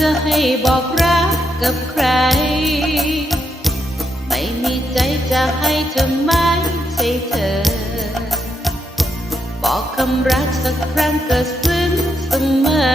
จะให้บอกรักกับใคร ไม่มีใจจะให้เธอไหมใช่เธอ บอกคำรักสักครั้งเกิดซึ้งเสมอ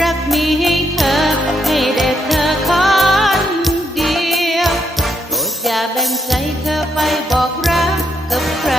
รักมีให้เธอให้แต่เธอคนเดียวโปรดอย่าแบ่งใจเธอไปบอกรักกับใคร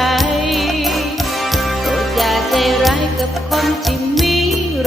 โปรดอย่าใจร้ายกับคนที่มี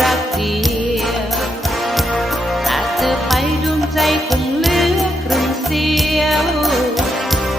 รักเดียว ใจคงเหลือครึ่งเสียว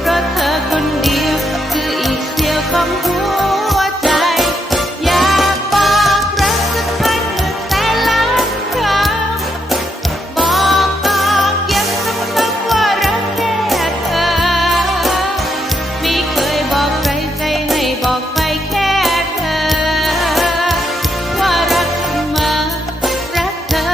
เพราะเธอคนเดียวคืออีกเสียวของหัว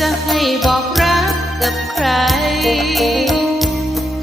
จะให้บอกรักกับใคร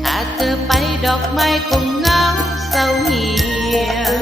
ถ้าเธอไปดอกไม้คงเหงาเศร้าเหี่ยว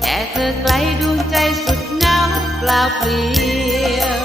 แต่เธอไกลดวงใจสุดเงาเปล่าเปลี่ยว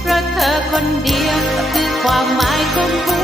เพราะเธอคนเดียวคือความหมายของหัว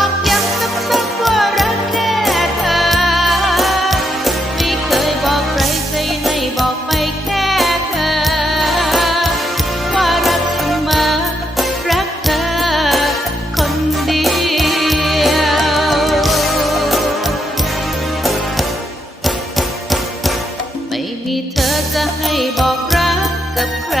มีเธอจะให้บอกรักกับใคร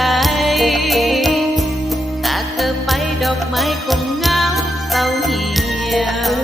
ถ้าเธอไปดอกไม้คงเหงาเศร้าเหี่ยว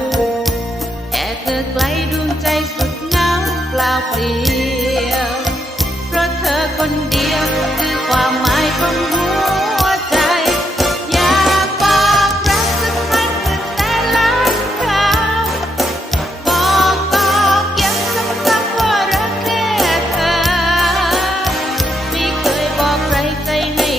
แค่เธอไกลดวงใจสุดเหงาเปล่าเปลี่ย